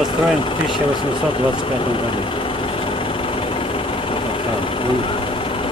построен в 1825 году.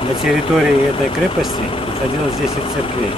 На территории этой крепости находилось 10 церквей.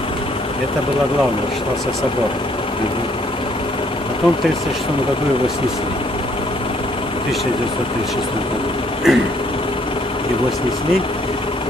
Это было главное, считался собор. Потом в 1936 году его снесли. В 1936 году. Его снесли.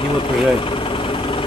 И вот уже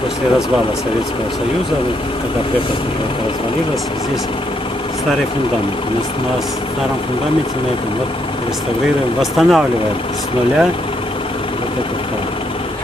после развала Советского Союза, когда крепость развалилась, здесь старый фундамент. На, на старом фундаменте на этом вот реставрируем, восстанавливаем с нуля вот этот храм.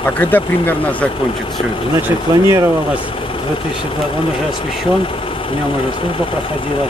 А когда примерно закончит все это? Значит, планировалось, в 2002 он уже освещен, в нем уже служба проходила.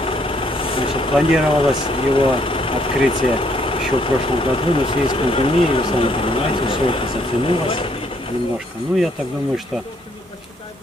Значит, планировалось его открытие еще в прошлом году, но в связи с пандемией, вы сами понимаете, все это затянулось немножко. Ну, я так думаю, что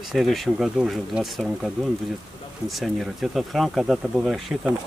в следующем году, уже в 22 году он будет функционировать. Этот храм когда-то был рассчитан,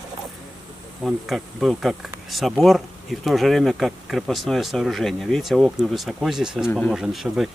он как, был как собор и в то же время как крепостное сооружение. Видите, окна высоко здесь расположены, чтобы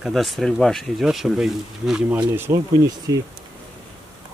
когда стрельба идет, чтобы люди могли службу нести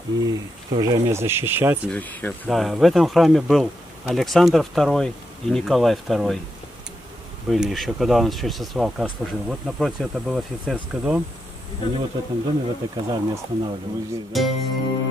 и в то же время защищать. Защищаться. Да, в этом храме был Александр II и Николай II. Были еще, когда он существовал, как служил. Вот напротив это был офицерский дом. Они вот в этом доме, в этой казарме останавливались.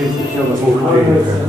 Все восстанавливается.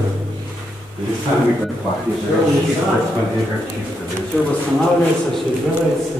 Лесами как пахнет. леса. Смотри, как чисто. Все восстанавливается, все делается.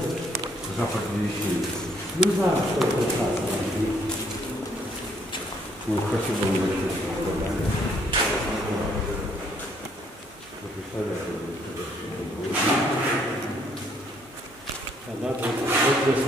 Запах веселья. Ну да, что прекрасно. Ну, спасибо вам большое. Когда вот, вот здесь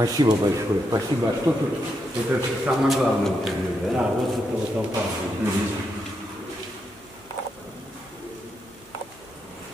Спасибо большое. Спасибо. А что тут? Это самое главное да? да, вот это вот толпа.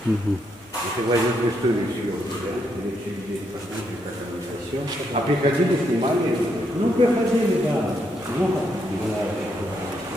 Это военная история серьезная, да? Или через день посмотрим, как она идет. А приходили, снимали? Ну, приходили, да. Много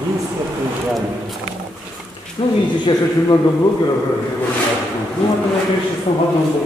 Минска приезжали. Ну, видите, сейчас очень много блогеров. Ну, вот в 2006 году он был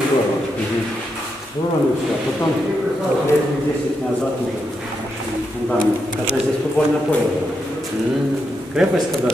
здорово. Здорово все. А потом, лет 10 назад уже фундамент, когда здесь футбольное поле было. Крепость, когда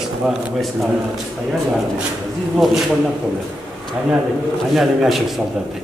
войска стояли, армия, здесь было футбольное поле. Гоняли, гоняли мячик солдаты.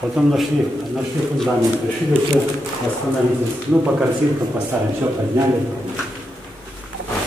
Потом нашли, нашли фундамент, решили все восстановить. Ну, по картинкам поставим, все подняли.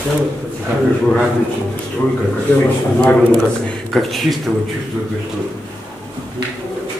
Вот Как аккуратно, стройка, как, как, как чисто вот чувствуется, что...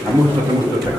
А может потому что так?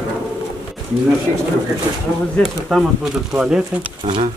Не на всех стройках. Ну, вот здесь вот там вот будут туалеты. Ага.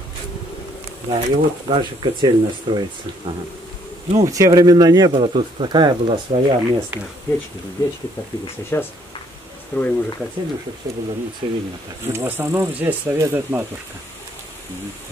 Да, и вот дальше котельная строится. Ну, в те времена не было, тут такая была своя местная. Печки, печки топились. А сейчас строим уже котельную, чтобы все было ну, цивильно. Так. Но в основном здесь заведует матушка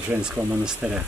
женского монастыря.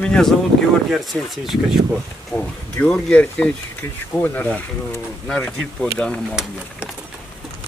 Меня зовут Георгий Арсентьевич Качко. О, Георгий Арсеньевич Кличко, наш, Да. э, наш гид по данному объекту.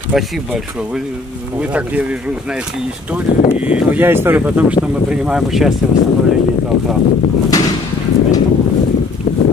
Спасибо большое. Вы, вы так, я вижу, знаете историю и Ну, я историю, потому что мы принимаем участие в восстановлении этого храма.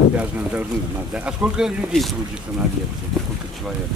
обязаны, должны знать. Да? А сколько людей трудится на объекте? Сколько человек?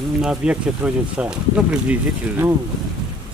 Ну, на объекте трудится Ну, приблизительно. ну,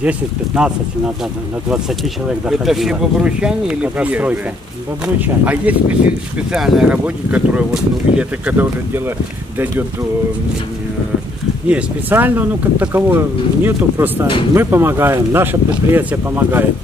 10-15, иногда на 20 человек доходило. Это все бобручане или Когда стройка. приезжие? Бобручане. А есть специ- специальные работники, которые вот, ну, или это когда уже дело дойдет до м, Не, специально, ну, как такового нету, просто мы помогаем, наше предприятие помогает.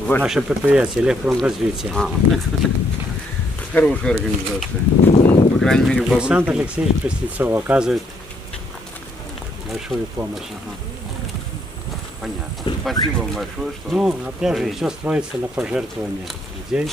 Ваше Наше предприятие Электромразвитие. А, хорошая организация. По крайней мере, Александр. Алексеевич Престецов оказывает большую помощь. Понятно. Спасибо вам большое, что... Ну, опять же, все строится на пожертвования людей.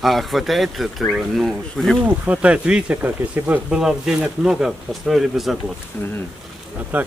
А хватает этого, ну, судя Ну, хватает, видите как, если бы было денег много, построили бы за год. Мгм. А так,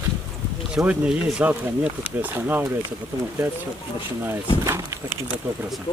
сегодня есть, завтра нету, приостанавливается, потом опять все начинается. Ну, таким вот образом.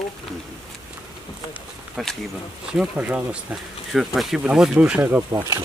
Спасибо. Все, пожалуйста. Все, спасибо. А вот бывшая гопашка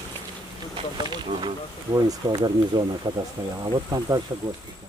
воинского гарнизона, когда стояла. А вот там дальше госпиталь.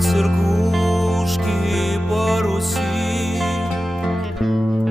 Церквушки по Руси,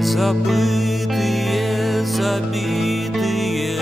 забытые, забитые.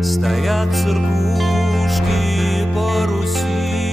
Стоят церквушки по Руси,